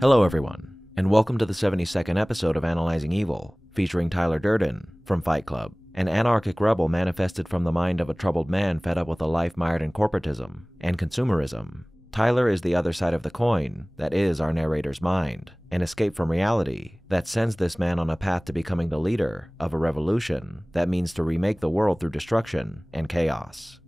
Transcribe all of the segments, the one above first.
Hello, everyone, and welcome to the 72nd episode of Analyzing Evil, featuring Tyler Durden from Fight Club, an anarchic rebel manifested from the mind of a troubled man fed up with a life mired in corporatism and consumerism. Tyler is the other side of the coin that is our narrator's mind, an escape from reality that sends this man on a path to becoming the leader of a revolution that means to remake the world through destruction and chaos.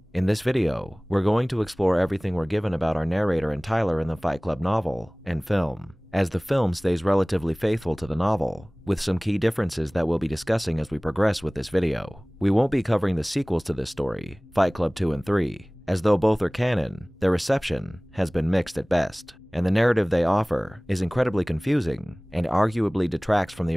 In this video, we're going to explore everything we're given about our narrator and Tyler in the Fight Club novel and film, as the film stays relatively faithful to the novel, with some key differences that we'll be discussing as we progress with this video. We won't be covering the sequels to this story, Fight Club 2 and 3, as though both are canon, their reception has been mixed at best, and the narrative they offer is incredibly confusing and arguably detracts from the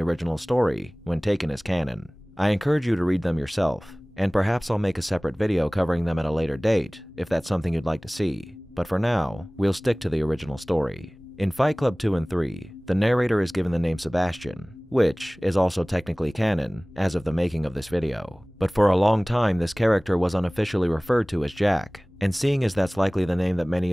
original story when taken as canon. I encourage you to read them yourself, and perhaps I'll make a separate video covering them at a later date, if that's something you'd like to see. But for now, we'll stick to the original story. In Fight Club 2 and 3, the narrator is given the name Sebastian, which is also technically canon as of the making of this video. But for a long time, this character was unofficially referred to as Jack, and seeing as that's likely the name that many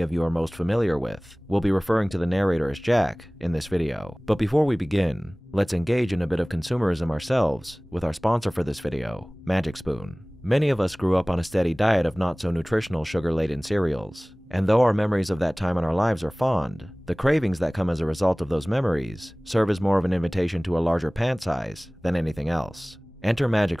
of you are most familiar with, we'll be referring to the narrator as Jack in this video. But before we begin, let's engage in a bit of consumerism ourselves with our sponsor for this video, Magic Spoon. Many of us grew up on a steady diet of not so nutritional sugar-laden cereals, and though our memories of that time in our lives are fond, the cravings that come as a result of those memories serve as more of an invitation to a larger pant size than anything else. Enter Magic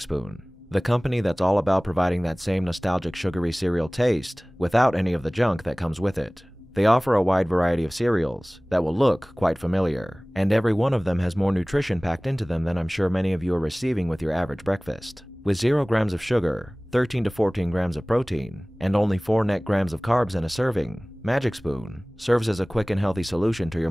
Spoon, the company that's all about providing that same nostalgic sugary cereal taste without any of the junk that comes with it. They offer a wide variety of cereals that will look quite familiar, and every one of them has more nutrition packed into them than I'm sure many of you are receiving with your average breakfast. With 0 grams of sugar, 13 to 14 grams of protein, and only 4 net grams of carbs in a serving, Magic Spoon serves as a quick and healthy solution to your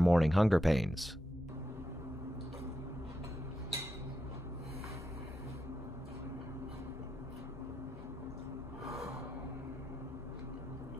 morning hunger pains.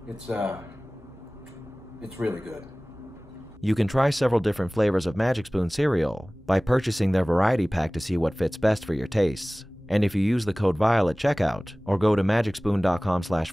It's uh it's really good. You can try several different flavors of Magic Spoon cereal by purchasing their variety pack to see what fits best for your tastes. And if you use the code VILE at checkout or go to magicspoon.com slash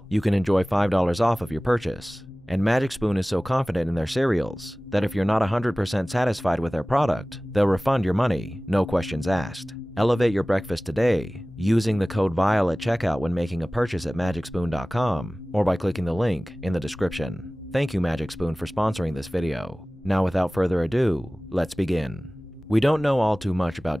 you can enjoy $5 off of your purchase. And Magic Spoon is so confident in their cereals that if you're not 100% satisfied with their product, they'll refund your money, no questions asked. Elevate your breakfast today using the code VILE at checkout when making a purchase at magicspoon.com or by clicking the link in the description. Thank you Magic Spoon for sponsoring this video. Now without further ado, let's begin. We don't know all too much about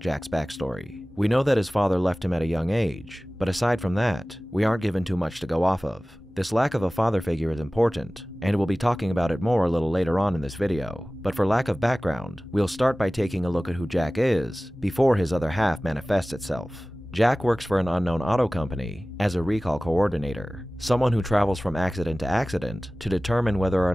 Jack's backstory. We know that his father left him at a young age, but aside from that, we aren't given too much to go off of. This lack of a father figure is important, and we'll be talking about it more a little later on in this video, but for lack of background, we'll start by taking a look at who Jack is before his other half manifests itself. Jack works for an unknown auto company as a recall coordinator, someone who travels from accident to accident to determine whether or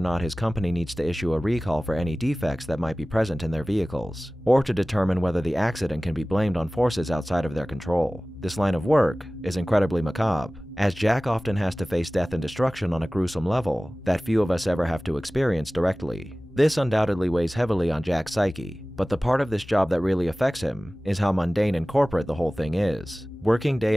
not his company needs to issue a recall for any defects that might be present in their vehicles, or to determine whether the accident can be blamed on forces outside of their control. This line of work is incredibly macabre, as Jack often has to face death and destruction on a gruesome level that few of us ever have to experience directly. This undoubtedly weighs heavily on Jack's psyche, but the part of this job that really affects him is how mundane and corporate the whole thing is. Working day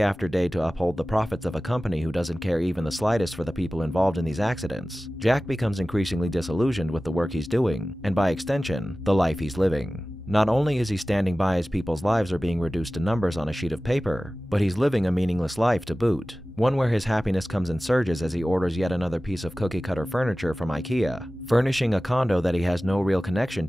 after day to uphold the profits of a company who doesn't care even the slightest for the people involved in these accidents, Jack becomes increasingly disillusioned with the work he's doing, and by extension, the life he's living. Not only is he standing by as people's lives are being reduced to numbers on a sheet of paper, but he's living a meaningless life to boot. One where his happiness comes in surges as he orders yet another piece of cookie cutter furniture from IKEA, furnishing a condo that he has no real connection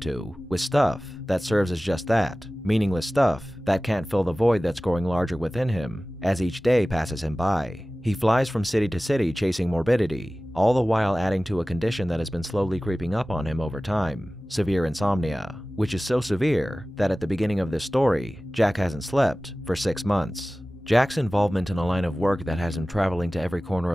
to, with stuff that serves as just that meaningless stuff that can't fill the void that's growing larger within him as each day passes him by. He flies from city to city chasing morbidity, all the while adding to a condition that has been slowly creeping up on him over time severe insomnia, which is so severe that at the beginning of this story, Jack hasn't slept for six months. Jack's involvement in a line of work that has him traveling to every corner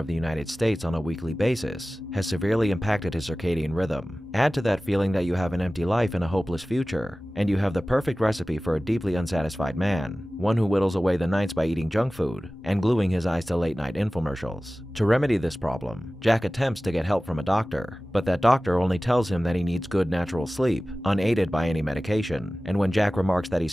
of the United States on a weekly basis has severely impacted his circadian rhythm. Add to that feeling that you have an empty life and a hopeless future, and you have the perfect recipe for a deeply unsatisfied man, one who whittles away the nights by eating junk food and gluing his eyes to late night infomercials. To remedy this problem, Jack attempts to get help from a doctor, but that doctor only tells him that he needs good natural sleep, unaided by any medication, and when Jack remarks that he's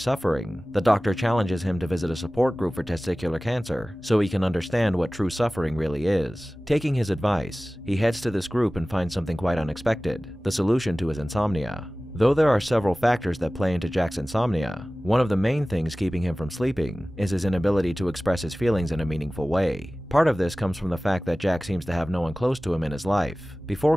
suffering, the doctor challenges him to visit a support group for testing testicular cancer so he can understand what true suffering really is. Taking his advice, he heads to this group and finds something quite unexpected the solution to his insomnia. Though there are several factors that play into Jack's insomnia, one of the main things keeping him from sleeping is his inability to express his feelings in a meaningful way. Part of this comes from the fact that Jack seems to have no one close to him in his life. Before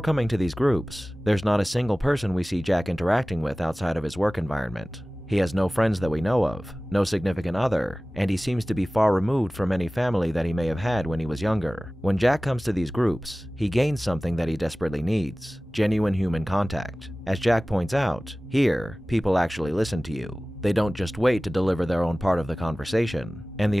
coming to these groups, there's not a single person we see Jack interacting with outside of his work environment. He has no friends that we know of, no significant other, and he seems to be far removed from any family that he may have had when he was younger. When Jack comes to these groups, he gains something that he desperately needs genuine human contact. As Jack points out, here, people actually listen to you. They don't just wait to deliver their own part of the conversation. And the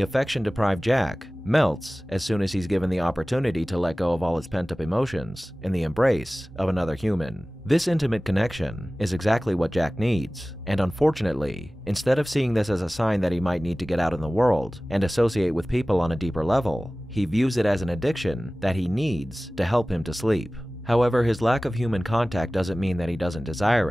affection deprived Jack melts as soon as he's given the opportunity to let go of all his pent up emotions in the embrace of another human. This intimate connection is exactly what Jack needs, and unfortunately, instead of seeing this as a sign that he might need to get out in the world and associate with people on a deeper level, he views it as an addiction that he needs to help him to sleep. However, his lack of human contact doesn't mean that he doesn't desire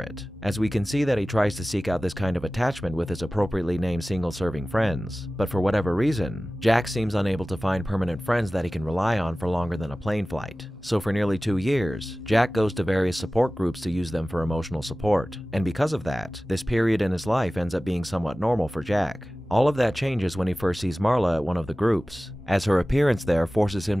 it, as we can see that he tries to seek out this kind of attachment with his appropriately named single-serving friends. But for whatever reason, Jack seems unable to find permanent friends that he can rely on for longer than a plane flight. So for nearly two years, Jack goes to various support groups to use them for emotional support, and because of that, this period in his life ends up being somewhat normal for Jack. All of that changes when he first sees Marla at one of the groups, as her appearance there forces him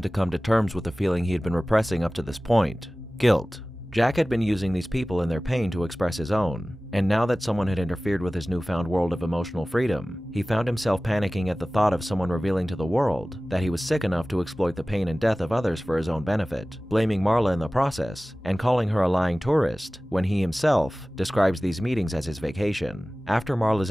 to come to terms with the feeling he had been repressing up to this point guilt. Jack had been using these people and their pain to express his own, and now that someone had interfered with his newfound world of emotional freedom, he found himself panicking at the thought of someone revealing to the world that he was sick enough to exploit the pain and death of others for his own benefit, blaming Marla in the process, and calling her a lying tourist, when he himself describes these meetings as his vacation. After Marla's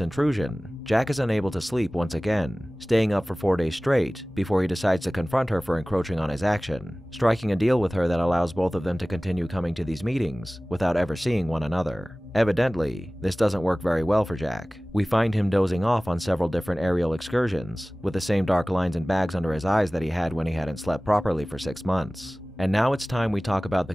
intrusion, Jack is unable to sleep once again, staying up for four days straight before he decides to confront her for encroaching on his action, striking a deal with her that allows both of them to continue coming to these meetings without ever seeing one another. Evidently, this doesn't work very well for Jack. We find him dozing off on several different aerial excursions, with the same dark lines and bags under his eyes that he had when he hadn't slept properly for six months. And now it's time we talk about the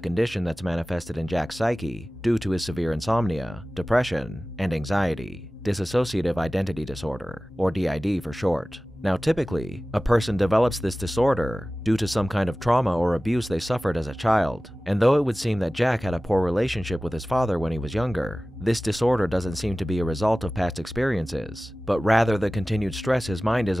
condition that's manifested in Jack's psyche due to his severe insomnia, depression, and anxiety dissociative identity disorder, or DID for short. Now, typically, a person develops this disorder due to some kind of trauma or abuse they suffered as a child, and though it would seem that Jack had a poor relationship with his father when he was younger, this disorder doesn't seem to be a result of past experiences, but rather the continued stress his mind is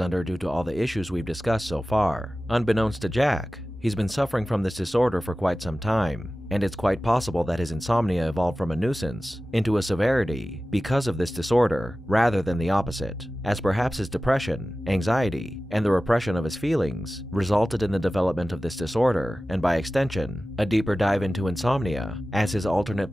under due to all the issues we've discussed so far. Unbeknownst to Jack, He's been suffering from this disorder for quite some time, and it's quite possible that his insomnia evolved from a nuisance into a severity because of this disorder rather than the opposite, as perhaps his depression, anxiety, and the repression of his feelings resulted in the development of this disorder, and by extension, a deeper dive into insomnia as his alternate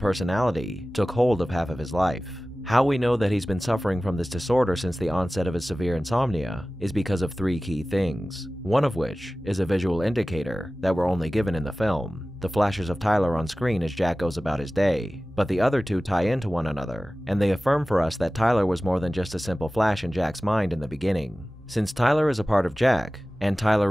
personality took hold of half of his life. How we know that he's been suffering from this disorder since the onset of his severe insomnia is because of three key things, one of which is a visual indicator that we're only given in the film, the flashes of Tyler on screen as Jack goes about his day, but the other two tie into one another, and they affirm for us that Tyler was more than just a simple flash in Jack's mind in the beginning. Since Tyler is a part of Jack, and Tyler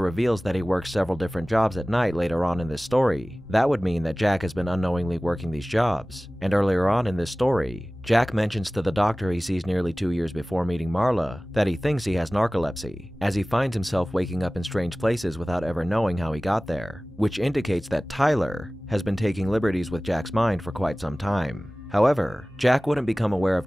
reveals that he works several different jobs at night later on in this story. That would mean that Jack has been unknowingly working these jobs. And earlier on in this story, Jack mentions to the doctor he sees nearly two years before meeting Marla that he thinks he has narcolepsy, as he finds himself waking up in strange places without ever knowing how he got there, which indicates that Tyler has been taking liberties with Jack's mind for quite some time. However, Jack wouldn't become aware of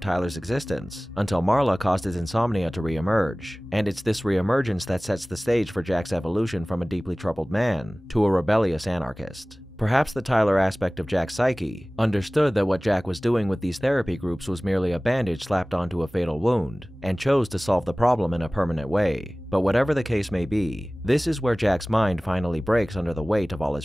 Tyler's existence until Marla caused his insomnia to re-emerge, and it's this re-emergence that sets the stage for Jack's evolution from a deeply troubled man to a rebellious anarchist. Perhaps the Tyler aspect of Jack's psyche understood that what Jack was doing with these therapy groups was merely a bandage slapped onto a fatal wound, and chose to solve the problem in a permanent way. But whatever the case may be, this is where Jack's mind finally breaks under the weight of all his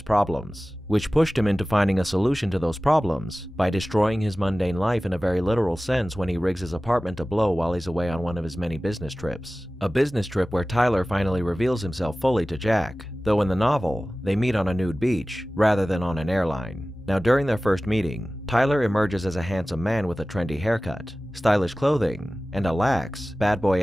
problems, which pushed him into finding a solution to those problems by destroying his mundane life in a very literal sense when he rigs his apartment to blow while he's away on one of his many business trips. A business trip where Tyler finally reveals himself fully to Jack, though in the novel, they meet on a nude beach rather than on an airline. Now, during their first meeting, Tyler emerges as a handsome man with a trendy haircut, stylish clothing, and a lax, bad boy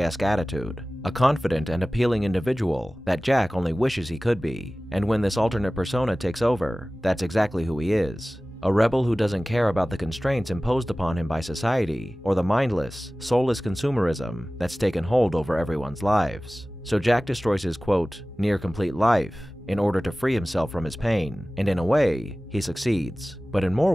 esque attitude a confident and appealing individual that Jack only wishes he could be. And when this alternate persona takes over, that's exactly who he is. A rebel who doesn't care about the constraints imposed upon him by society, or the mindless, soulless consumerism that's taken hold over everyone's lives. So Jack destroys his quote, near complete life in order to free himself from his pain, and in a way, he succeeds. But in more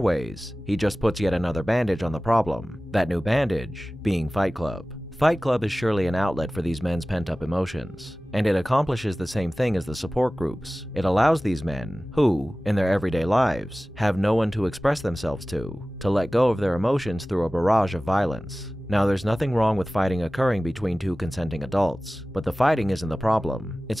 ways, he just puts yet another bandage on the problem, that new bandage being Fight Club. Fight Club is surely an outlet for these men's pent up emotions, and it accomplishes the same thing as the support groups. It allows these men, who, in their everyday lives, have no one to express themselves to, to let go of their emotions through a barrage of violence. Now, there's nothing wrong with fighting occurring between two consenting adults, but the fighting isn't the problem, it's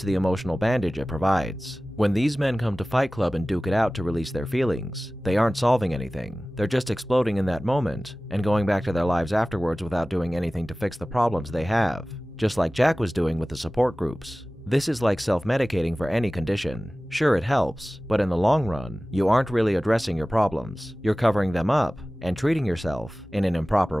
the emotional bandage it provides. When these men come to Fight Club and duke it out to release their feelings, they aren't solving anything. They're just exploding in that moment and going back to their lives afterwards without doing anything to fix the problems they have, just like Jack was doing with the support groups. This is like self-medicating for any condition. Sure, it helps, but in the long run, you aren't really addressing your problems. You're covering them up and treating yourself in an improper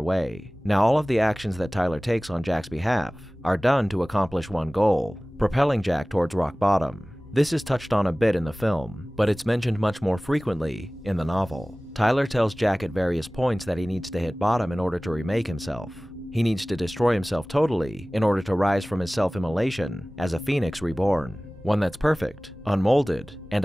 way. Now, all of the actions that Tyler takes on Jack's behalf are done to accomplish one goal, propelling Jack towards rock bottom. This is touched on a bit in the film, but it's mentioned much more frequently in the novel. Tyler tells Jack at various points that he needs to hit bottom in order to remake himself. He needs to destroy himself totally in order to rise from his self-immolation as a phoenix reborn. One that's perfect, unmolded, and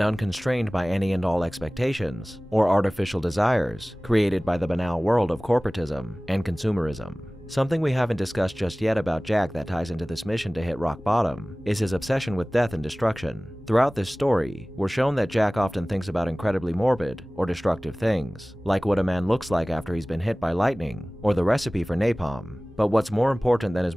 unconstrained by any and all expectations or artificial desires created by the banal world of corporatism and consumerism. Something we haven't discussed just yet about Jack that ties into this mission to hit rock bottom is his obsession with death and destruction. Throughout this story, we're shown that Jack often thinks about incredibly morbid or destructive things, like what a man looks like after he's been hit by lightning, or the recipe for napalm. But what's more important than his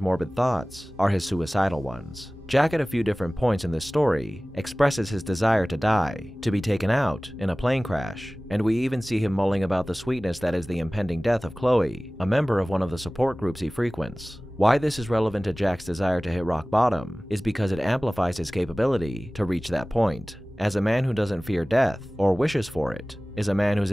morbid thoughts are his suicidal ones. Jack at a few different points in this story expresses his desire to die, to be taken out in a plane crash, and we even see him mulling about the sweetness that is the impending death of Chloe, a member of one of the support groups he frequents. Why this is relevant to Jack's desire to hit rock bottom is because it amplifies his capability to reach that point. As a man who doesn't fear death, or wishes for it, is a man who's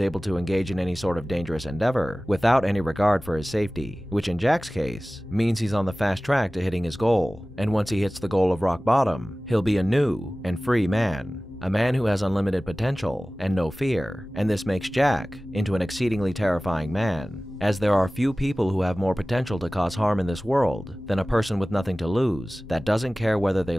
able to engage in any sort of dangerous endeavor without any regard for his safety, which in Jack's case means he's on the fast track to hitting his goal, and once he hits the goal of rock bottom, he'll be a new and free man. A man who has unlimited potential and no fear, and this makes Jack into an exceedingly terrifying man, as there are few people who have more potential to cause harm in this world than a person with nothing to lose that doesn't care whether they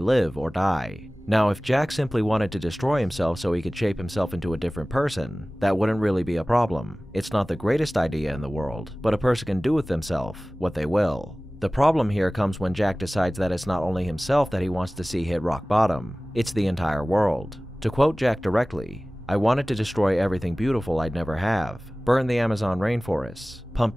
live or die. Now, if Jack simply wanted to destroy himself so he could shape himself into a different person, that wouldn't really be a problem. It's not the greatest idea in the world, but a person can do with themselves what they will. The problem here comes when Jack decides that it's not only himself that he wants to see hit rock bottom, it's the entire world. To quote Jack directly, I wanted to destroy everything beautiful I'd never have, burn the Amazon rainforests, pump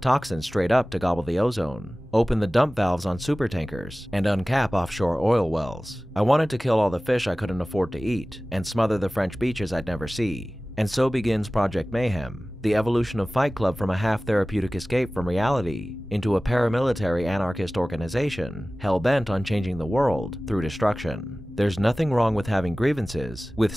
toxins straight up to gobble the ozone, open the dump valves on supertankers, and uncap offshore oil wells. I wanted to kill all the fish I couldn't afford to eat, and smother the French beaches I'd never see. And so begins Project Mayhem, the evolution of Fight Club from a half-therapeutic escape from reality into a paramilitary anarchist organization hell-bent on changing the world through destruction. There's nothing wrong with having grievances with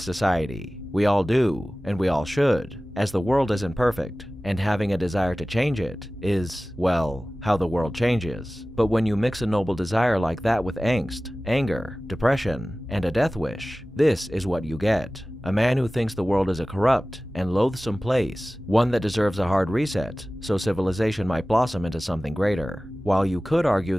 society. We all do, and we all should, as the world isn't perfect, and having a desire to change it is, well, how the world changes. But when you mix a noble desire like that with angst, anger, depression, and a death wish, this is what you get. A man who thinks the world is a corrupt and loathsome place, one that deserves a hard reset, so civilization might blossom into something greater. While you could argue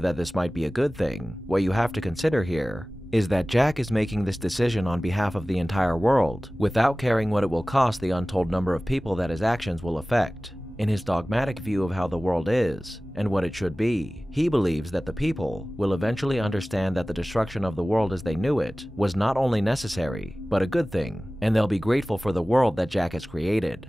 that this might be a good thing, what you have to consider here is that Jack is making this decision on behalf of the entire world, without caring what it will cost the untold number of people that his actions will affect. In his dogmatic view of how the world is, and what it should be, he believes that the people will eventually understand that the destruction of the world as they knew it was not only necessary, but a good thing, and they'll be grateful for the world that Jack has created.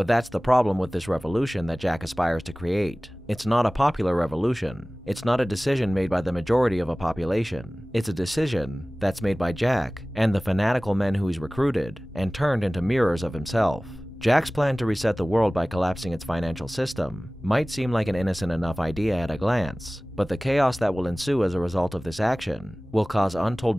But that's the problem with this revolution that Jack aspires to create. It's not a popular revolution. It's not a decision made by the majority of a population. It's a decision that's made by Jack and the fanatical men who he's recruited and turned into mirrors of himself. Jack's plan to reset the world by collapsing its financial system might seem like an innocent enough idea at a glance, but the chaos that will ensue as a result of this action will cause untold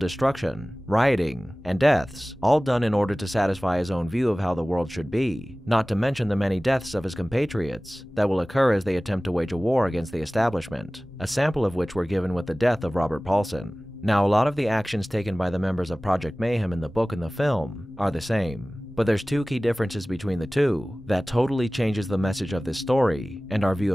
destruction, rioting, and deaths, all done in order to satisfy his own view of how the world should be, not to mention the many deaths of his compatriots that will occur as they attempt to wage a war against the establishment, a sample of which were given with the death of Robert Paulson. Now, a lot of the actions taken by the members of Project Mayhem in the book and the film are the same. But there's two key differences between the two that totally changes the message of this story and our view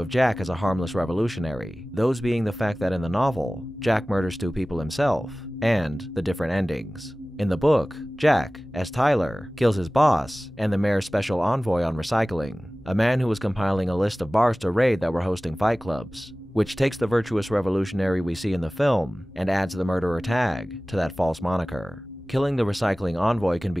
of Jack as a harmless revolutionary, those being the fact that in the novel, Jack murders two people himself, and the different endings. In the book, Jack, as Tyler, kills his boss and the mayor's special envoy on recycling, a man who was compiling a list of bars to raid that were hosting fight clubs, which takes the virtuous revolutionary we see in the film and adds the murderer tag to that false moniker. Killing the recycling envoy can be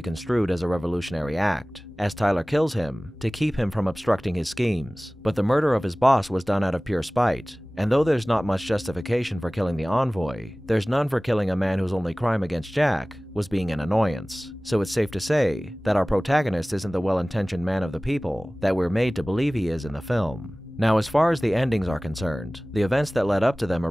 construed as a revolutionary act, as Tyler kills him to keep him from obstructing his schemes. But the murder of his boss was done out of pure spite, and though there's not much justification for killing the envoy, there's none for killing a man whose only crime against Jack was being an annoyance. So it's safe to say that our protagonist isn't the well-intentioned man of the people that we're made to believe he is in the film. Now, as far as the endings are concerned, the events that led up to them are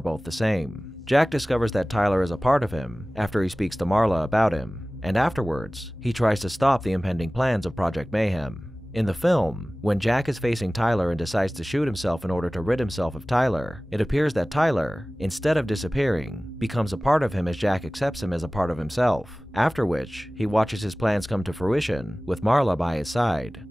both the same. Jack discovers that Tyler is a part of him after he speaks to Marla about him, and afterwards, he tries to stop the impending plans of Project Mayhem. In the film, when Jack is facing Tyler and decides to shoot himself in order to rid himself of Tyler, it appears that Tyler, instead of disappearing, becomes a part of him as Jack accepts him as a part of himself. After which, he watches his plans come to fruition, with Marla by his side,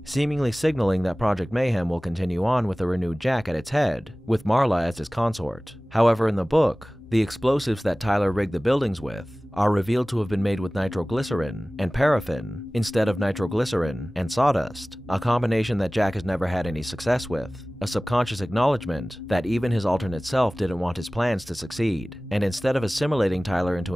seemingly signaling that Project Mayhem will continue on with a renewed Jack at its head, with Marla as his consort. However, in the book, the explosives that Tyler rigged the buildings with are revealed to have been made with nitroglycerin and paraffin instead of nitroglycerin and sawdust, a combination that Jack has never had any success with, a subconscious acknowledgement that even his alternate self didn't want his plans to succeed, and instead of assimilating Tyler into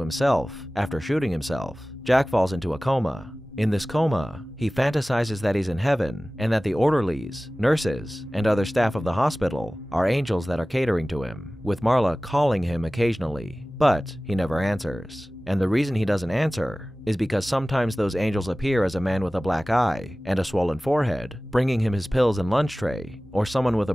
himself after shooting himself, Jack falls into a coma, in this coma, he fantasizes that he's in heaven and that the orderlies, nurses, and other staff of the hospital are angels that are catering to him, with Marla calling him occasionally, but he never answers. And the reason he doesn't answer is because sometimes those angels appear as a man with a black eye and a swollen forehead, bringing him his pills and lunch tray, or someone with a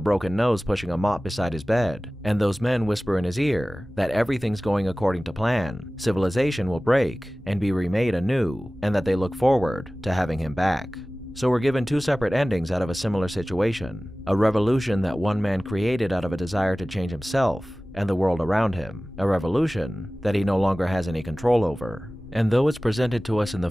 broken nose pushing a mop beside his bed, and those men whisper in his ear that everything's going according to plan, civilization will break and be remade anew, and that they look forward to having him back. So we're given two separate endings out of a similar situation, a revolution that one man created out of a desire to change himself, and the world around him, a revolution that he no longer has any control over. And though it's presented to us in the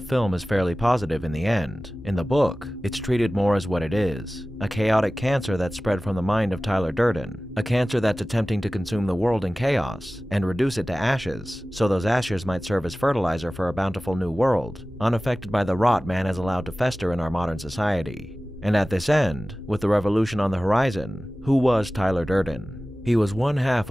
film as fairly positive in the end, in the book, it's treated more as what it is a chaotic cancer that spread from the mind of Tyler Durden, a cancer that's attempting to consume the world in chaos and reduce it to ashes, so those ashes might serve as fertilizer for a bountiful new world, unaffected by the rot man has allowed to fester in our modern society. And at this end, with the revolution on the horizon, who was Tyler Durden? He was one half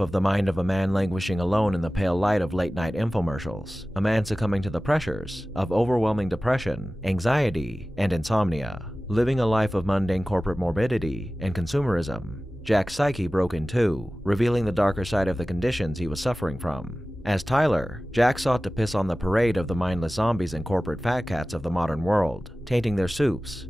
of the mind of a man languishing alone in the pale light of late night infomercials, a man succumbing to the pressures of overwhelming depression, anxiety, and insomnia, living a life of mundane corporate morbidity and consumerism. Jack's psyche broke in two, revealing the darker side of the conditions he was suffering from. As Tyler, Jack sought to piss on the parade of the mindless zombies and corporate fat cats of the modern world, tainting their soups,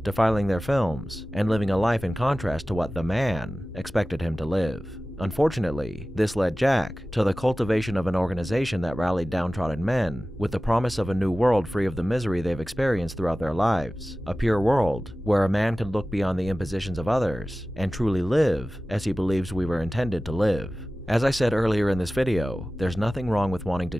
defiling their films, and living a life in contrast to what the man expected him to live. Unfortunately, this led Jack to the cultivation of an organization that rallied downtrodden men with the promise of a new world free of the misery they've experienced throughout their lives. A pure world where a man can look beyond the impositions of others and truly live as he believes we were intended to live. As I said earlier in this video, there's nothing wrong with wanting to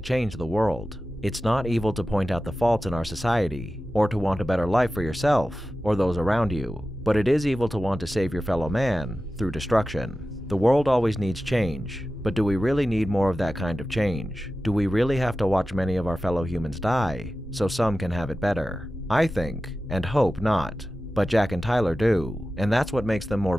change the world. It's not evil to point out the faults in our society, or to want a better life for yourself or those around you, but it is evil to want to save your fellow man through destruction. The world always needs change, but do we really need more of that kind of change? Do we really have to watch many of our fellow humans die so some can have it better? I think, and hope not. But Jack and Tyler do, and that's what makes them more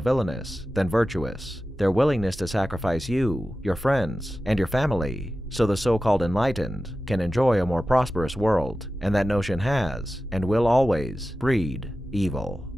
villainous than virtuous. Their willingness to sacrifice you, your friends, and your family so the so-called enlightened can enjoy a more prosperous world, and that notion has, and will always, breed evil.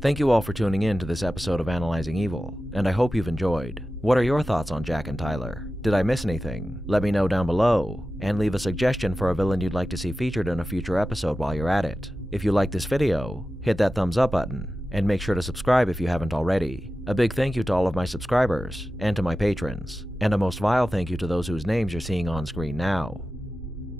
Thank you all for tuning in to this episode of Analyzing Evil, and I hope you've enjoyed. What are your thoughts on Jack and Tyler? Did I miss anything? Let me know down below, and leave a suggestion for a villain you'd like to see featured in a future episode while you're at it. If you like this video, hit that thumbs up button, and make sure to subscribe if you haven't already. A big thank you to all of my subscribers, and to my patrons, and a most vile thank you to those whose names you're seeing on screen now.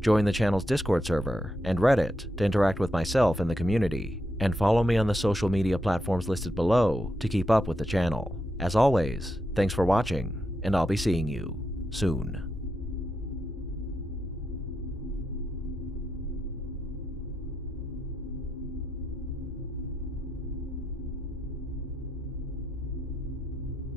Join the channel's Discord server and Reddit to interact with myself and the community, and follow me on the social media platforms listed below to keep up with the channel. As always, thanks for watching, and I'll be seeing you soon.